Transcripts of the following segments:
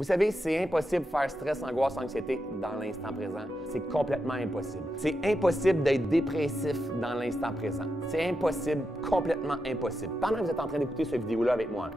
Vous savez, c'est impossible de faire stress, angoisse, anxiété dans l'instant présent. C'est complètement impossible. C'est impossible d'être dépressif dans l'instant présent. C'est impossible, complètement impossible. Pendant que vous êtes en train d'écouter cette vidéo-là avec moi,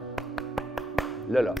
là, là,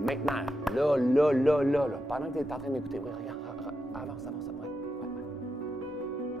maintenant, là, là, là, là, là, pendant que tu es en train d'écouter, oui, regarde, avance, avance, avance.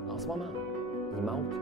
En ce moment, là, il manque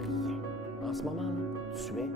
rien. En ce moment, là, tu es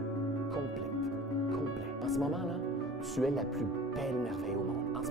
complète, complet. En ce moment, là, tu es la plus belle merveille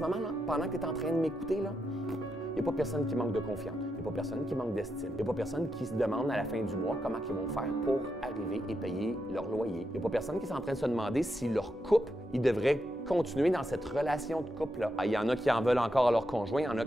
moment, pendant que tu es en train de m'écouter, il n'y a pas personne qui manque de confiance. Il n'y a pas personne qui manque d'estime. Il n'y a pas personne qui se demande à la fin du mois comment ils vont faire pour arriver et payer leur loyer. Il n'y a pas personne qui est en train de se demander si leur couple, ils devraient continuer dans cette relation de couple-là. Ah, il y en a qui en veulent encore à leur conjoint. Il y en a...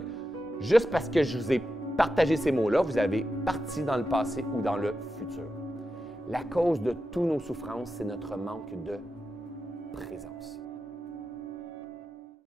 Juste parce que je vous ai partagé ces mots-là, vous avez parti dans le passé ou dans le futur. La cause de toutes nos souffrances, c'est notre manque de présence.